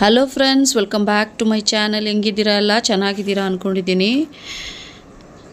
Hello friends welcome back to my channel ಹೆಂಗಿದ್ದೀರಾ ಎಲ್ಲ? ಚೆನ್ನಾಗಿದ್ದೀರಾ ಅಂದ್ಕೊಂಡಿದ್ದೀನಿ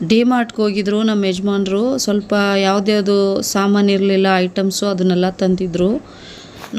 ಡಿ ಮಾರ್ಟ್ಗೆ ಹೋಗಿದ್ರು ನಮ್ಮ ಯಜಮಾನ್ರು. ಸ್ವಲ್ಪ ಯಾವುದ್ಯಾವುದು ಸಾಮಾನು ಇರಲಿಲ್ಲ ಐಟಮ್ಸು ಅದನ್ನೆಲ್ಲ ತಂದಿದ್ರು.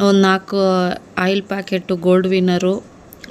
ಒಂದು ನಾಲ್ಕು ಆಯಿಲ್ ಪ್ಯಾಕೆಟು ಗೋಲ್ಡ್ ವಿನ್ನರು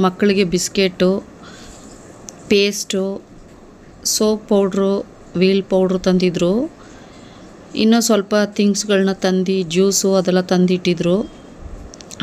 ಮಕ್ಕಳಿಗೆ biscuit paste soap powder wheel powder ತಂದಿದ್ರು. ಇನ್ನೂ ಸ್ವಲ್ಪ ಥಿಂಗ್ಸ್ಗಳನ್ನ ತಂದು ಜ್ಯೂಸು ಅದೆಲ್ಲ ತಂದಿಟ್ಟಿದ್ರು.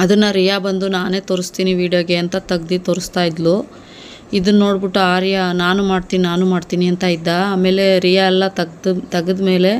ಅದನ್ನು ರಿಯಾ ಬಂದು ನಾನೇ ತೋರಿಸ್ತೀನಿ ವೀಡಿಯೋಗೆ ಅಂತ ತೆಗ್ದು ತೋರಿಸ್ತಾ ಇದ್ಲು. ಇದನ್ನ ನೋಡ್ಬಿಟ್ಟು ಆರ್ಯ ನಾನು ಮಾಡ್ತೀನಿ ನಾನು ಮಾಡ್ತೀನಿ ಅಂತ ಇದ್ದ. ಆಮೇಲೆ ರಿಯಾ ಎಲ್ಲ ತೆಗ್ದು, ತೆಗೆದ ಮೇಲೆ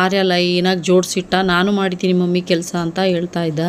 ಆರ್ಯ ಲೈನಾಗಿ ಜೋಡಿಸಿಟ್ಟ, ನಾನು ಮಾಡಿದ್ದೀನಿ ಮಮ್ಮಿ ಕೆಲಸ ಅಂತ ಹೇಳ್ತಾ ಇದ್ದ.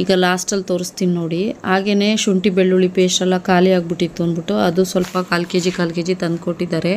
ಈಗ ಲಾಸ್ಟಲ್ಲಿ ತೋರಿಸ್ತೀನಿ ನೋಡಿ. ಹಾಗೆಯೇ ಶುಂಠಿ ಬೆಳ್ಳುಳ್ಳಿ ಪೇಸ್ಟ್ ಎಲ್ಲ ಖಾಲಿ ಆಗಿಬಿಟ್ಟಿತ್ತು ಅಂದ್ಬಿಟ್ಟು, ಅದು ಸ್ವಲ್ಪ ಕಾಲು ಕೆ ಜಿ ಕಾಲು ಕೆ ಜಿ ತಂದು ಕೊಟ್ಟಿದ್ದಾರೆ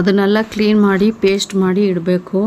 ಅದನ್ನೆಲ್ಲ ಕ್ಲೀನ್ ಮಾಡಿ ಪೇಸ್ಟ್ ಮಾಡಿ ಇಡಬೇಕು.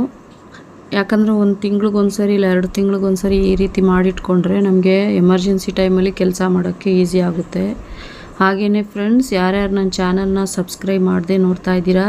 ಯಾಕಂದರೆ ಒಂದು ತಿಂಗ್ಳಿಗೊಂದ್ಸರಿ ಇಲ್ಲ ಎರಡು ತಿಂಗ್ಳಿಗೊಂದ್ಸರಿ ಈ ರೀತಿ ಮಾಡಿಟ್ಕೊಂಡ್ರೆ ನಮಗೆ ಎಮರ್ಜೆನ್ಸಿ ಟೈಮಲ್ಲಿ ಕೆಲಸ ಮಾಡೋಕ್ಕೆ ಈಸಿ ಆಗುತ್ತೆ. ಹಾಗೆಯೇ ಫ್ರೆಂಡ್ಸ್, ಯಾರ್ಯಾರು ನನ್ನ ಚಾನಲ್ನ ಸಬ್ಸ್ಕ್ರೈಬ್ ಮಾಡದೆ ನೋಡ್ತಾ ಇದ್ದೀರಾ,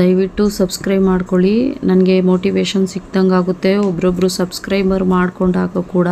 ದಯವಿಟ್ಟು ಸಬ್ಸ್ಕ್ರೈಬ್ ಮಾಡ್ಕೊಳ್ಳಿ. ನನಗೆ ಮೋಟಿವೇಶನ್ ಸಿಕ್ದಂಗೆ ಆಗುತ್ತೆ. ಒಬ್ರೊಬ್ಬರು ಸಬ್ಸ್ಕ್ರೈಬರ್ ಮಾಡ್ಕೊಂಡಾಗ ಕೂಡ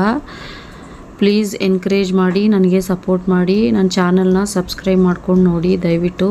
ಪ್ಲೀಸ್ ಎನ್ಕರೇಜ್ ಮಾಡಿ, ನನಗೆ ಸಪೋರ್ಟ್ ಮಾಡಿ, ನನ್ನ ಚಾನಲ್ನ ಸಬ್ಸ್ಕ್ರೈಬ್ ಮಾಡ್ಕೊಂಡು ನೋಡಿ ದಯವಿಟ್ಟು.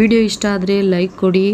ವಿಡಿಯೋ ಇಷ್ಟ ಆದರೆ ಲೈಕ್ ಕೊಡಿ.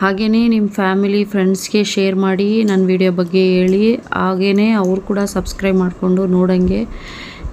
ಹಾಗೆಯೇ ನಿಮ್ಮ ಫ್ಯಾಮಿಲಿ, ಫ್ರೆಂಡ್ಸ್ಗೆ ಶೇರ್ ಮಾಡಿ ನನ್ನ ವಿಡಿಯೋ ಬಗ್ಗೆ ಹೇಳಿ. ಹಾಗೆಯೇ ಅವರು ಕೂಡ ಸಬ್ಸ್ಕ್ರೈಬ್ ಮಾಡಿಕೊಂಡು ನೋಡೋಂಗೆ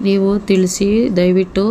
ನೀವು ತಿಳಿಸಿ. ದಯವಿಟ್ಟು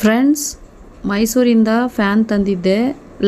ಫ್ರೆಂಡ್ಸ್ ಮೈಸೂರಿಂದ ಫ್ಯಾನ್ ತಂದಿದ್ದೆ.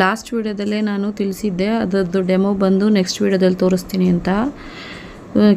ಲಾಸ್ಟ್ ವೀಡಿಯೋದಲ್ಲೇ ನಾನು ತಿಳಿಸಿದ್ದೆ. ಅದರದ್ದು ಡೆಮೋ ಬಂದು ನೆಕ್ಸ್ಟ್ ವೀಡಿಯೋದಲ್ಲಿ ತೋರಿಸ್ತೀನಿ ಅಂತ.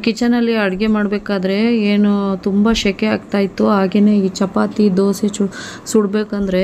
ಕಿಚನಲ್ಲಿ ಅಡುಗೆ ಮಾಡಬೇಕಾದ್ರೆ ಏನು ತುಂಬ ಸೆಕೆ ಆಗ್ತಾಯಿತ್ತು ಹಾಗೆಯೇ ಈ ಚಪಾತಿ, ದೋಸೆ ಚು, ಸುಡಬೇಕಂದ್ರೆ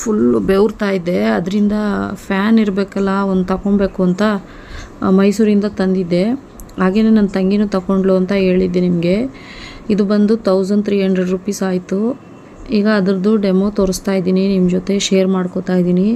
ಫುಲ್ಲು ಬೆವರ್ತಾ ಇದ್ದೆ. ಅದರಿಂದ ಫ್ಯಾನ್ ಇರಬೇಕಲ್ಲ, ಒಂದು ತಗೊಬೇಕು ಅಂತ ಮೈಸೂರಿಂದ ತಂದಿದ್ದೆ. ಹಾಗೆಯೇ ನನ್ನ ತಂಗಿನೂ ತಗೊಂಡ್ಲು ಅಂತ ಹೇಳಿದ್ದೆ ನಿಮಗೆ. ಇದು ಬಂದು ತೌಸಂಡ್ ತ್ರೀ ಹಂಡ್ರೆಡ್ ರುಪೀಸ್ ಆಯಿತು. ಈಗ ಅದರದ್ದು ಡೆಮೋ ತೋರಿಸ್ತಾ ಇದ್ದೀನಿ ನಿಮ್ಮ ಜೊತೆ ಶೇರ್ ಮಾಡ್ಕೋತಾ ಇದ್ದೀನಿ.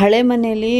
ಹಳೆ ಮನೆಯಲ್ಲಿ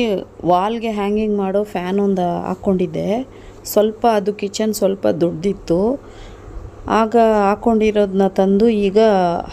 ವಾಲ್ಗೆ ಹ್ಯಾಂಗಿಂಗ್ ಮಾಡೋ ಫ್ಯಾನ್ ಒಂದು ಹಾಕ್ಕೊಂಡಿದ್ದೆ ಸ್ವಲ್ಪ ಅದು ಕಿಚನ್ ಸ್ವಲ್ಪ ದೊಡ್ಡದಿತ್ತು ಆಗ ಹಾಕ್ಕೊಂಡಿರೋದನ್ನ ತಂದು ಈಗ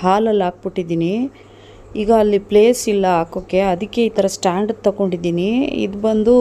ಹಾಲಲ್ಲಿ ಹಾಕ್ಬಿಟ್ಟಿದ್ದೀನಿ. ಈಗ ಅಲ್ಲಿ ಪ್ಲೇಸ್ ಇಲ್ಲ ಹಾಕೋಕ್ಕೆ ಅದಕ್ಕೆ ಈ ಥರ ಸ್ಟ್ಯಾಂಡ್ ತಗೊಂಡಿದ್ದೀನಿ. ಇದು ಬಂದು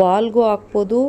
ವಾಲ್ಗೂ ಹಾಕ್ಬೋದು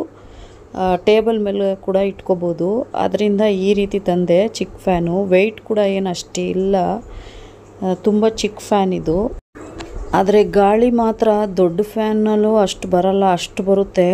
ಟೇಬಲ್ ಮೇಲೆ ಕೂಡ ಇಟ್ಕೋಬೋದು. ಅದರಿಂದ ಈ ರೀತಿ ತಂದೆ ಚಿಕ್ಕ ಫ್ಯಾನು. ವೆಯ್ಟ್ ಕೂಡ ಏನು ಅಷ್ಟೇ ಇಲ್ಲ. ತುಂಬ ಚಿಕ್ಕ ಫ್ಯಾನ್ ಇದು. ಆದರೆ ಗಾಳಿ ಮಾತ್ರ ದೊಡ್ಡ ಫ್ಯಾನಲ್ಲೂ ಅಷ್ಟು ಬರಲ್ಲ, ಅಷ್ಟು ಬರುತ್ತೆ.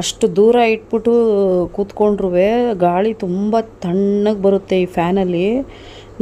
ಅಷ್ಟು ದೂರ ಇಟ್ಬಿಟ್ಟು ಕೂತ್ಕೊಂಡ್ರೂ ಗಾಳಿ ತುಂಬ ತಣ್ಣಗೆ ಬರುತ್ತೆ ಈ ಫ್ಯಾನಲ್ಲಿ.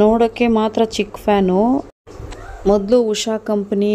ನೋಡೋಕ್ಕೆ ಮಾತ್ರ ಚಿಕ್ಕ ಫ್ಯಾನು. ಮೊದಲು ಉಷಾ ಕಂಪ್ನಿ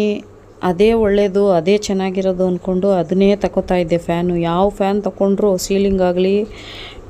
ಅದೇ ಒಳ್ಳೆಯದು ಅದೇ ಚೆನ್ನಾಗಿರೋದು ಅಂದ್ಕೊಂಡು ಅದನ್ನೇ ತಗೋತಾ ಇದ್ದೆ ಫ್ಯಾನು. ಯಾವ ಫ್ಯಾನ್ ತಗೊಂಡ್ರು ಸೀಲಿಂಗ್ ಆಗಲಿ,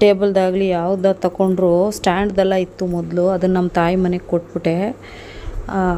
ಟೇಬಲ್ದಾಗಲಿ ಯಾವ್ದು ತಗೊಂಡ್ರು ಸ್ಟ್ಯಾಂಡ್ದೆಲ್ಲ ಇತ್ತು ಮೊದಲು, ಅದನ್ನು ನಮ್ಮ ತಾಯಿ ಮನೆಗೆ ಕೊಟ್ಬಿಟ್ಟೆ.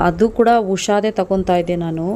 ಅದು ಕೂಡ ಹುಷಾದೇ ತಗೊತಾ ಇದ್ದೆ ನಾನು.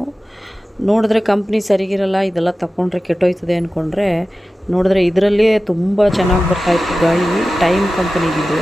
ನೋಡಿದ್ರೆ ಕಂಪ್ನಿ ಸರಿಗಿರಲ್ಲ, ಇದೆಲ್ಲ ತಗೊಂಡ್ರೆ ಕೆಟ್ಟೋಯ್ತದೆ ಅಂದ್ಕೊಂಡ್ರೆ ನೋಡಿದ್ರೆ ಇದರಲ್ಲೇ ತುಂಬ ಚೆನ್ನಾಗಿ ಬರ್ತಾಯಿತ್ತು ಗಾಳಿ, ಟೈಮ್ ಕಂಪ್ನಿಗಿದು.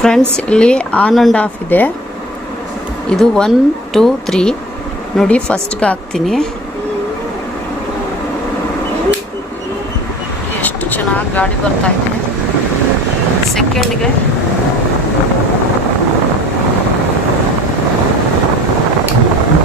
ಫ್ರೆಂಡ್ಸ್, ಇಲ್ಲಿ ಆನ್ ಆ್ಯಂಡ್ ಆಫ್ ಇದೆ. ಇದು ಒನ್ ಟೂ ತ್ರೀ ನೋಡಿ ಫಸ್ಟ್ಗೆ ಹಾಕ್ತೀನಿ. ಎಷ್ಟು ಚೆನ್ನಾಗಿ ಗಾಡಿ ಬರ್ತಾ ಇದೆ. ಸೆಕೆಂಡ್ಗೆ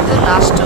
ಇದು ಲಾಸ್ಟು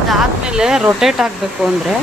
ಇದಾದಮೇಲೆ ರೊಟೇಟ್ ಆಗಬೇಕು ಅಂದರೆ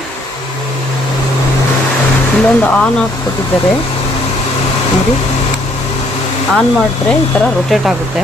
ಇಲ್ಲೊಂದು ಆನ್ ಆಫ್ ಕೊಟ್ಟಿದ್ದಾರೆ. ನೋಡಿ. ಆನ್ ಮಾಡಿದ್ರೆ ಈ ಥರ ರೊಟೇಟ್ ಆಗುತ್ತೆ.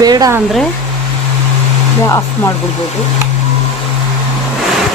ಬೇಡ ಅಂದರೆ ಆಫ್ ಮಾಡಿಬಿಡ್ಬೋದು.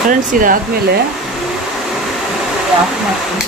ಫ್ರೆಂಡ್ಸ್ ಇದಾದಮೇಲೆ ಆಫ್ ಮಾಡ್ತೀನಿ.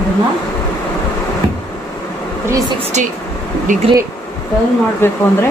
ಇದನ್ನು ತ್ರೀ ಸಿಕ್ಸ್ಟಿ ಡಿಗ್ರಿ ಟರ್ನ್ ಮಾಡಬೇಕು ಅಂದರೆ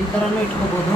ಈ ಥರನೂ ಇಟ್ಕೋಬೋದು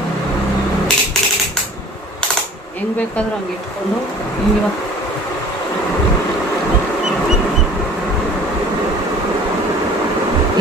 ಹೆಂಗ್ ಬೇಕಾದ್ರೂ ಹಂಗೆ ಇಟ್ಕೊಂಡು ಹಿಂಗೆ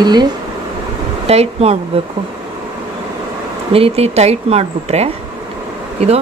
ಇಲ್ಲಿ ಟೈಟ್ ಮಾಡಬೇಕು ಈ ರೀತಿ ಟೈಟ್ ಮಾಡಿಬಿಟ್ರೆ ಇದು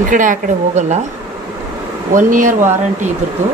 ಈ ಕಡೆ ಆ ಕಡೆ ಹೋಗಲ್ಲ. ಒನ್ ಇಯರ್ ವಾರಂಟಿ ಇದ್ರದ್ದು.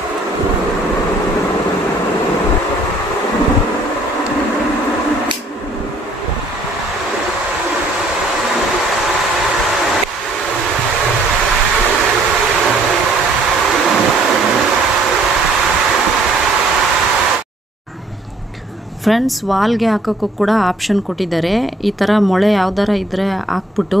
ಫ್ರೆಂಡ್ಸ್ ವಾಲ್ಗೆ ಹಾಕೋಕ್ಕೂ ಕೂಡ ಆಪ್ಷನ್ ಕೊಟ್ಟಿದ್ದಾರೆ. ಈ ಥರ ಮೊಳೆ ಯಾವ್ದಾರ ಇದ್ದರೆ ಹಾಕ್ಬಿಟ್ಟು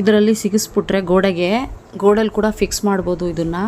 ಇದರಲ್ಲಿ ಸಿಗಿಸ್ಬಿಟ್ರೆ ಗೋಡೆಗೆ, ಗೋಡೆಲಿ ಕೂಡ ಫಿಕ್ಸ್ ಮಾಡ್ಬೋದು ಇದನ್ನು.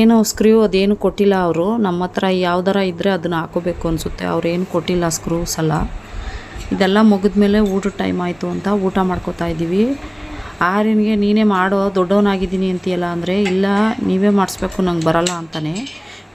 ಏನೋ ಸ್ಕ್ರೂ ಅದೇನು ಕೊಟ್ಟಿಲ್ಲ ಅವರು. ನಮ್ಮ ಹತ್ರ ಯಾವ್ದಾರ ಇದ್ದರೆ ಅದನ್ನು ಹಾಕೋಬೇಕು ಅನಿಸುತ್ತೆ. ಅವ್ರೇನು ಕೊಟ್ಟಿಲ್ಲ ಸ್ಕ್ರೂಸ್ ಎಲ್ಲ. ಇದೆಲ್ಲ ಮುಗಿದ್ಮೇಲೆ ಊಟದ ಟೈಮ್ ಆಯಿತು ಅಂತ ಊಟ ಮಾಡ್ಕೋತಾ ಇದ್ದೀವಿ ಆರ್ಯನಿಗೆ ನೀನೇ ಮಾಡೋ, ದೊಡ್ಡವನಾಗಿದ್ದೀನಿ ಅಂತೀಯಲ್ಲ ಅಂದರೆ, ಇಲ್ಲ, ನೀವೇ ಮಾಡಿಸ್ಬೇಕು, ನಂಗೆ ಬರಲ್ಲ ಅಂತಾನೆ.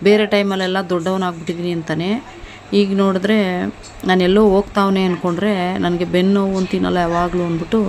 ಬೇರೆ ಟೈಮಲ್ಲೆಲ್ಲ ದೊಡ್ಡವನಾಗ್ಬಿಟ್ಟಿದ್ದೀನಿ ಅಂತಾನೆ. ಈಗ ನೋಡಿದ್ರೆ ನಾನು ಎಲ್ಲೋ ಹೋಗ್ತಾವನೆ ಅಂದ್ಕೊಂಡ್ರೆ ನನಗೆ ಬೆನ್ನು ನೋವು ಅಂತೀನಲ್ಲ ಯಾವಾಗಲೂ ಅಂದ್ಬಿಟ್ಟು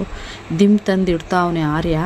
ದಿಮ್ ತಂದು ಇಡ್ತಾವನೆ ಆರ್ಯ.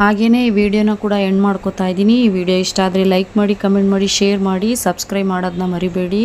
ಹಾಗೆಯೇ ಈ ವಿಡಿಯೋನ ಕೂಡ ಎಂಡ್ ಮಾಡ್ಕೋತಾ ಇದ್ದೀನಿ. ಈ ವಿಡಿಯೋ ಇಷ್ಟ ಆದರೆ ಲೈಕ್ ಮಾಡಿ ಕಮೆಂಟ್ ಮಾಡಿ ಶೇರ್ ಮಾಡಿ ಸಬ್ಸ್ಕ್ರೈಬ್ ಮಾಡೋದನ್ನ ಮರಿಬೇಡಿ.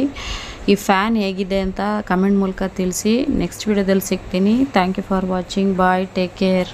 ಈ ಫ್ಯಾನ್ ಹೇಗಿದೆ ಅಂತ ಕಮೆಂಟ್ ಮೂಲಕ ತಿಳಿಸಿ. ನೆಕ್ಸ್ಟ್ ವಿಡಿಯೋದಲ್ಲಿ ಸಿಗ್ತೀನಿ. Thank you for watching bye take care